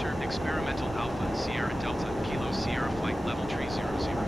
Experimental Alpha Sierra Delta Kilo Sierra flight level three zero zero.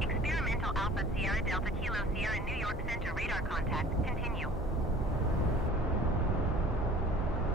Experimental Alpha Sierra Delta Kilo Sierra New York Center radar contact. Continue.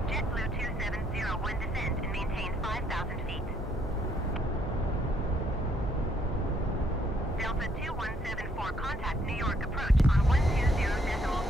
JetBlue 2701 descend and maintain 5,000 feet. Delta 2174 contact New York approach on 120 decimal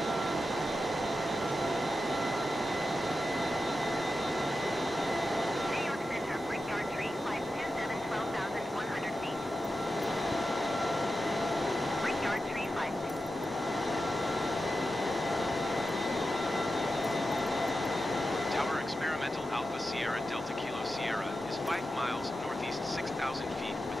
Continental Alpha Sierra Delta Kilo Sierra is 5 miles northeast 6,000 feet with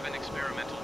7 experimental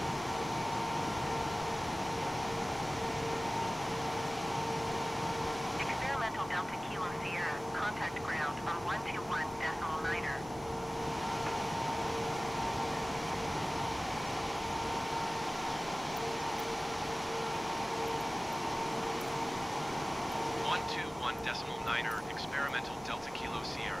decimal niner, experimental Delta Kilo Sierra.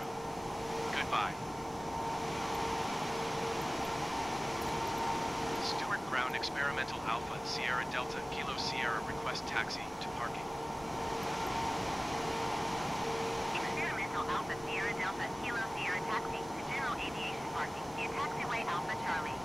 Goodbye. Stewart Ground Experimental Alpha Sierra Delta Kilo Sierra request taxi to parking. Experimental Alpha Sierra Delta Kilo Sierra Taxi to General Aviation Parking via Taxiway Alpha Charlie.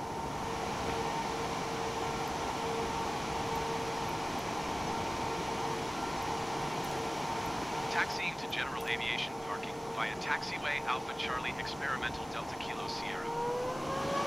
To General Aviation Parking via Taxiway Alpha Charlie Experimental Delta Kilo Sierra.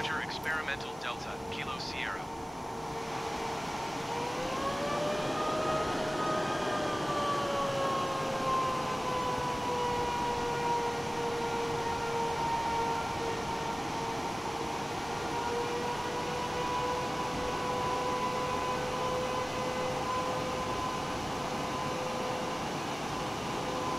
Roger Experimental Delta Kilo Sierra.